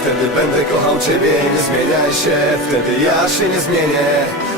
wtedy będę kochał ciebie Nie zmieniaj się, wtedy ja się nie zmienię.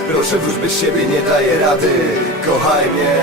Proszę wróć bez siebie, nie daję rady. Kochaj mnie.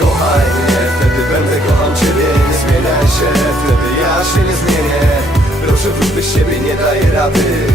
Kochaj mnie, wtedy będę kochał ciebie Nie zmieniaj się, wtedy ja się nie zmienię. Proszę wróć bez siebie, nie daję rady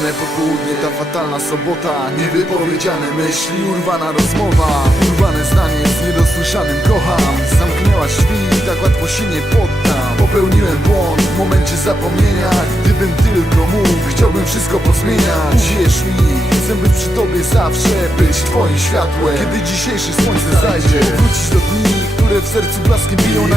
Nieudane popołudnie, ta fatalna sobota. Niewypowiedziane myśli, urwana rozmowa. Urwane zdanie z niedosłyszanym kocham. Zamknęłaś drzwi i tak łatwo się nie poddam. Popełniłem błąd w momencie zapomnienia. Gdybym tylko mógł, chciałbym wszystko pozmieniać. Uwierz mi, chcę być przy tobie zawsze Być twoim światłem, kiedy dzisiejsze słońce zajdzie Wrócić do dni, które w sercu blaskiem biją Na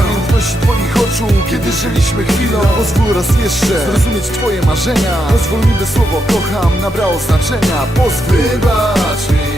piękności twoich oczu, kiedy żyliśmy chwilą Pozwól raz jeszcze zrozumieć twoje marzenia. Pozwól mi by słowo kocham nabrało znaczenia. Pozwól. Wybacz mi,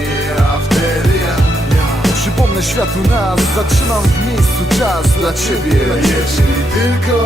a wtedy ja, ja Przypomnę światu nas, zatrzymam w miejscu czas dla ciebie. Jeśli tylko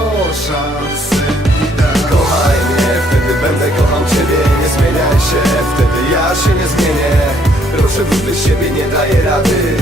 szansę mi dasz Kochaj mnie, wtedy będę kochał ciebie. Nie zmieniaj się, wtedy ja się nie zmienię. Proszę bez siebie, nie daję rady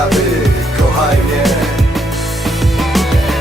Kochaj mnie.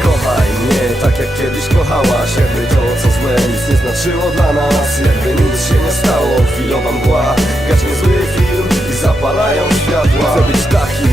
Kochaj mnie tak jak kiedyś kochałaś Jakby to co złe nic nie znaczyło dla nas Jakby nic się nie stało, chwilowa mgła Gać niezły film i zapalają światła. Chcę być taki,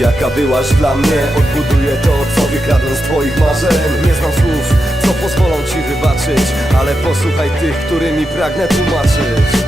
jaka byłaś dla mnie. Odbuduję to, co wykradłem z twoich marzeń. Nie znam słów, co pozwolą ci wybaczyć Ale posłuchaj tych, którymi pragnę tłumaczyć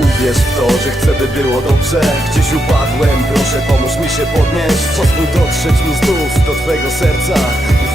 że chcę by było dobrze. Gdzieś upadłem, proszę pomóż mi się podnieść. Pozwól dotrzeć mi znów do twego serca.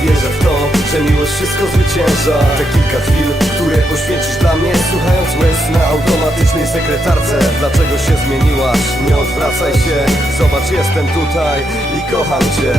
Wierzę w to, że miłość wszystko zwycięża. Te kilka chwil, które poświęcisz dla mnie Słuchając łez na automatycznej sekretarce. Dlaczego się zmieniłaś? Nie odwracaj się. Zobacz, jestem tutaj i kocham cię,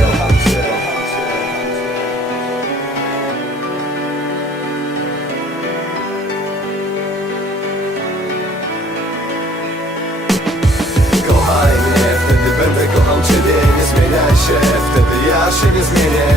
nie zmienię.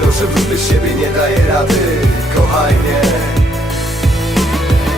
Proszę wróć bez siebie, nie daję rady. Kochaj mnie.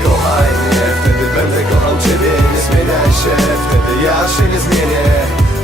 Kochaj mnie, wtedy będę kochał ciebie Nie zmieniaj się, wtedy ja się nie zmienię.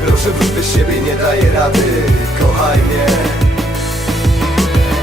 Proszę wróć bez siebie, nie daję rady. Kochaj mnie.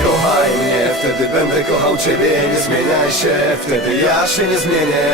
Kochaj mnie, wtedy będę kochał ciebie Nie zmieniaj się, wtedy ja się nie zmienię.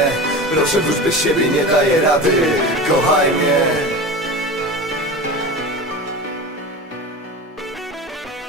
Proszę wróć bez siebie, nie daję rady. Kochaj mnie